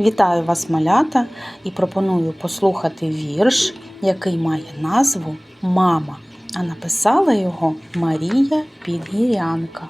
Вітаю вас, малята, і пропоную послухати вірш, який має назву Мама. А написала його Марія Підгірянка.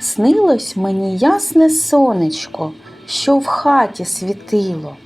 Снилось мені ясне сонечко, що в хаті світило,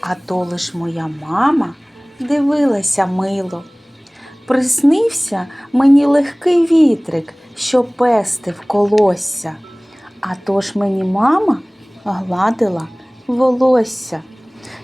а то лиш моя мама дивилася мило. Приснився мені легкий вітрик, що пестив колосся, а то ж мені мама гладила волосся.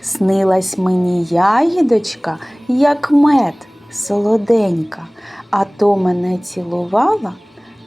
Снилась мені ягідочка, як мед солоденька, а то мене цілувала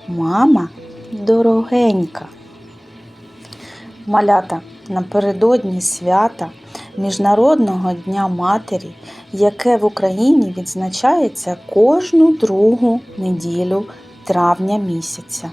мама дорогенька. Малята напередодні свята Міжнародного дня матері, яке в Україні відзначається кожну другу неділю травня місяця.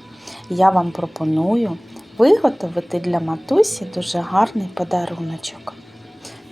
Я вам пропоную виготовити для матусі дуже гарний подаруночок.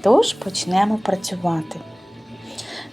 Тож почнемо працювати.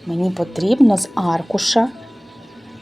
Мені потрібно з аркуша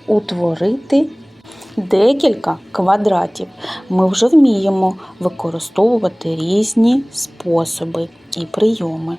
утворити декілька квадратів. Ми вже вміємо використовувати різні способи і прийоми.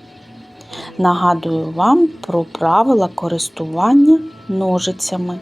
Нагадую вам про правила користування ножицями.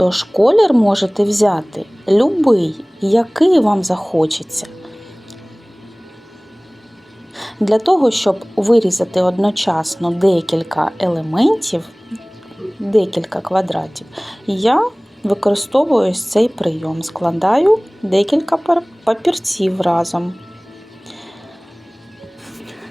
Тож колір можете взяти любий, який вам захочеться. Для того, щоб вирізати одночасно декілька елементів, декілька квадратів, я використовую цей прийом. Складаю декілька папірців разом.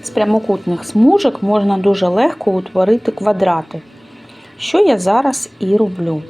З прямокутних смужок можна дуже легко утворити квадрати, що я зараз і роблю.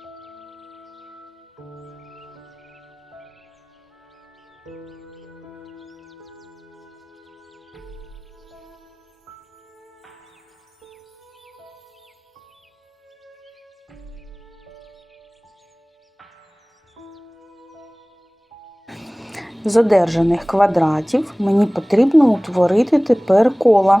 З одержаних квадратів мені потрібно утворити тепер кола.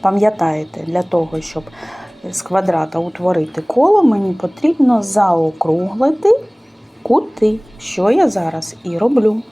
Пам'ятаєте, для того, щоб з квадрата утворити коло, мені потрібно заокруглити кути, що я зараз і роблю.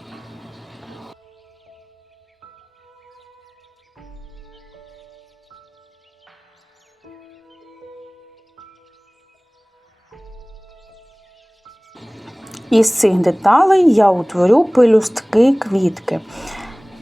Із цих деталей я утворю пелюстки квітки.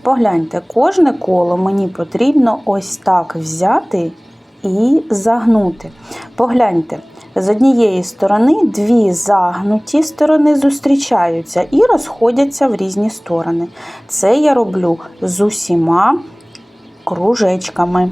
Погляньте, кожне коло мені потрібно ось так взяти і загнути. Погляньте, з однієї сторони дві загнуті сторони зустрічаються і розходяться в різні сторони. Це я роблю з усіма кружечками.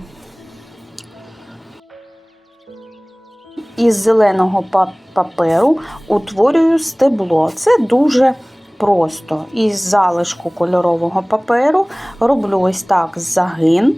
Із зеленого паперу утворюю стебло. Це дуже просто. Із залишку кольорового паперу роблю ось так загин,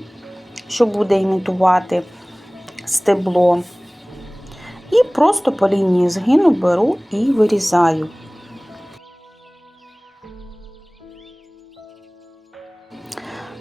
що буде імітувати стебло. І просто по лінії згину беру і вирізаю.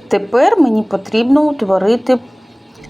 Тепер мені потрібно утворити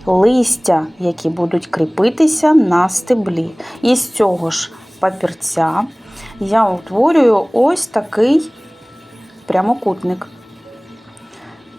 листя, які будуть кріпитися на стеблі. І з цього ж папірця я утворюю ось такий прямокутник.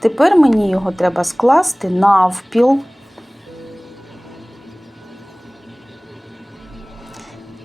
Тепер мені його треба скласти навпіл.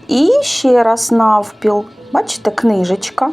І ще раз навпіл. Бачите, книжечка.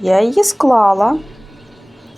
Я її склала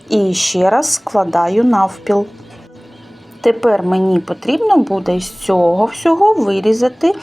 і ще раз складаю навпіл. Тепер мені потрібно буде з цього всього вирізати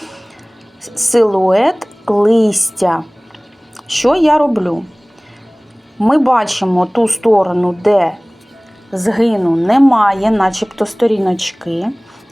силует листя. Що я роблю? Ми бачимо ту сторону, де згину немає, начебто сторіночки,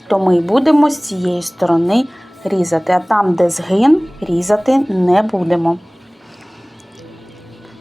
то ми будемо з цієї сторони різати, а там, де згин, різати не будемо.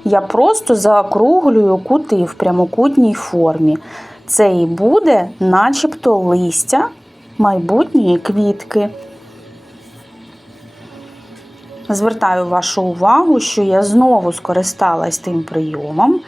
Я просто заокруглюю кути в прямокутній формі. Це і буде начебто листя майбутньої квітки. Звертаю вашу увагу, що я знову скористалась тим прийомом,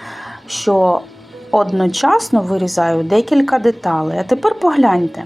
що одночасно вирізаю декілька деталей. А тепер погляньте.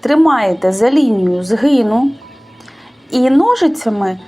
Тримаєте за лінію згину І ножицями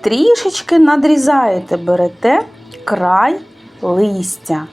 трішечки надрізаєте, берете край листя.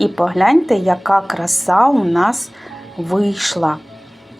І погляньте, яка краса у нас вийшла.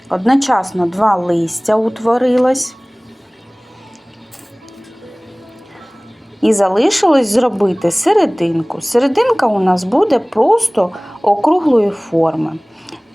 Одночасно два листя утворилось. І залишилось зробити серединку. Серединка у нас буде просто округлої форми.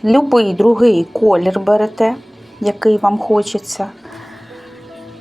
Любий другий колір берете, який вам хочеться.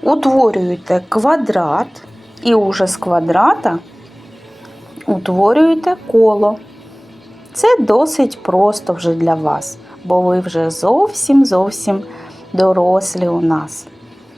Утворюєте квадрат, і уже з квадрата утворюєте коло. Це досить просто вже для вас, бо ви вже зовсім зовсім дорослі у нас.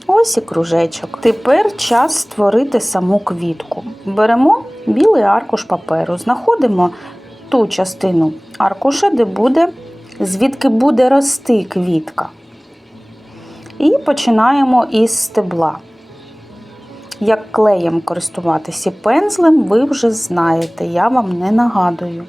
Ось і кружечок. Тепер час створити саму квітку. Беремо білий аркуш паперу, знаходимо ту частину аркуша, де буде, звідки буде рости квітка. І починаємо із стебла. Як клеєм користуватися пензлем, ви вже знаєте, я вам не нагадую.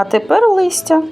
А тепер листя.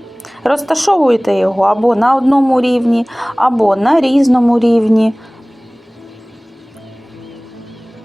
Розташовуйте його або на одному рівні, або на різному рівні.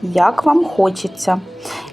Як вам хочеться.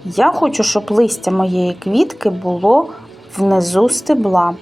Я хочу, щоб листя моєї квітки було внизу стебла.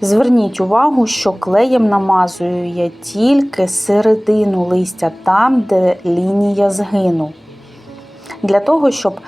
Зверніть увагу, що клеєм намазую я тільки середину листя, там, де лінія згину. Для того, щоб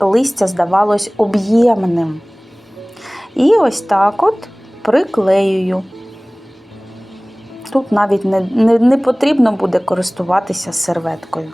листя здавалось об'ємним. І ось так от приклеюю. Тут навіть не, не, не потрібно буде користуватися серветкою.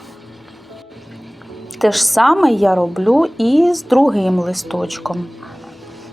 Те ж саме я роблю і з другим листочком.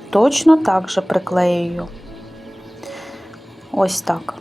Точно так же приклеюю. Ось так.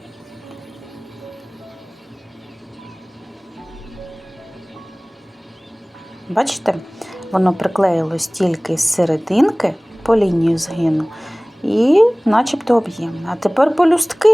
Бачите, воно приклеїлось тільки з серединки по лінію згину і начебто об'ємне. А тепер полюстки.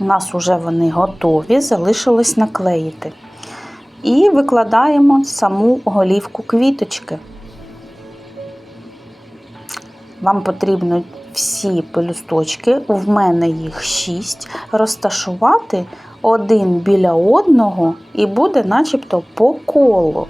У нас вже вони готові, залишилось наклеїти. І викладаємо саму голівку квіточки. Вам потрібно всі пелюсточки, в мене їх 6, розташувати один біля одного і буде начебто по колу.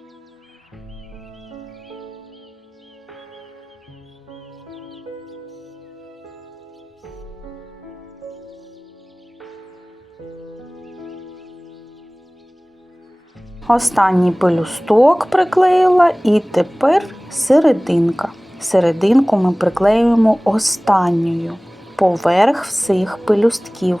Останній пелюсток приклеїла, і тепер серединка. Серединку ми приклеюємо останньою поверх всіх пелюстків.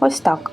Ось так.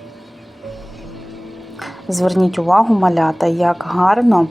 Зверніть увагу, малята, як гарно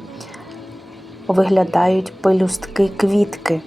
виглядають пелюстки квітки,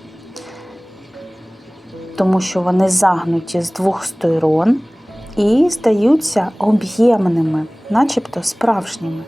тому що вони загнуті з двох сторон і здаються об'ємними, начебто справжніми.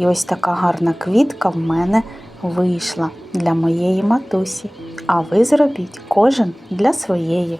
І ось така гарна квітка в мене вийшла для моєї матусі. А ви зробіть кожен для своєї.